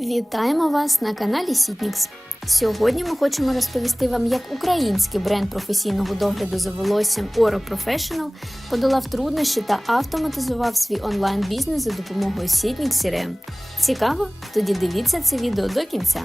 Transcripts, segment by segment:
Вітаємо вас на каналі Сітнікс. Сьогодні ми хочемо розповісти вам, як український бренд професійного догляду за волоссям Oro Professional подолав труднощі та автоматизував свій онлайн-бізнес за допомогою Sitnix CRM. Цікаво? Тоді дивіться це відео до кінця.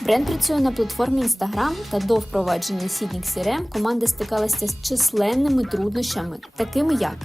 Бренд працює на платформі Instagram та до впровадження Sitnix CRM команда стикалася з численними труднощами, такими як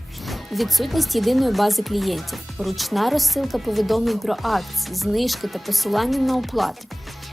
відсутність єдиної бази клієнтів, ручна розсилка повідомлень про акції, знижки та посилання на оплати,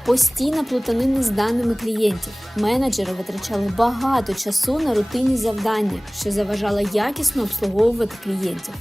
постійна плутанина з даними клієнтів. Менеджери витрачали багато часу на рутинні завдання, що заважало якісно обслуговувати клієнтів.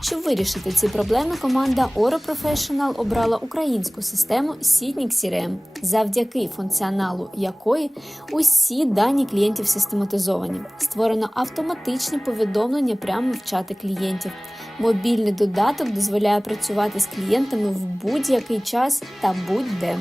Щоб вирішити ці проблеми, команда Oro Professional обрала українську систему Sitnik CRM, завдяки функціоналу якої усі дані клієнтів систематизовані. Створено автоматичне повідомлення прямо в чати клієнтів. Мобільний додаток дозволяє працювати з клієнтами в будь-який час та будь-де.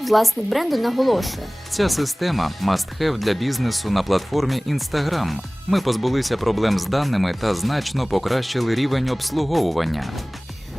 Власник бренду наголошує, Ця система must-have для бізнесу на платформі Instagram. Ми позбулися проблем з даними та значно покращили рівень обслуговування.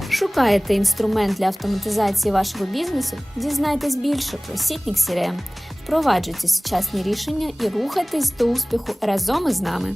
Шукаєте інструмент для автоматизації вашого бізнесу? Дізнайтесь більше про Sitnik CRM. Впроваджуйте сучасні рішення і рухайтесь до успіху разом із нами.